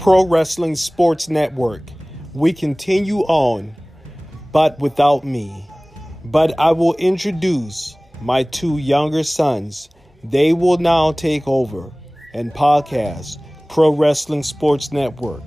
Pro Wrestling Sports Network. We continue on, but without me. But I will introduce my two younger sons. They will now take over and podcast Pro Wrestling Sports Network.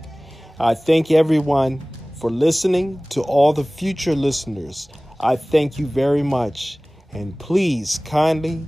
I thank everyone for listening. To all the future listeners, I thank you very much. And please kindly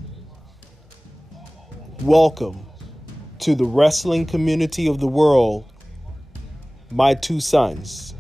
welcome to the wrestling community of the world my two sons.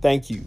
Thank you.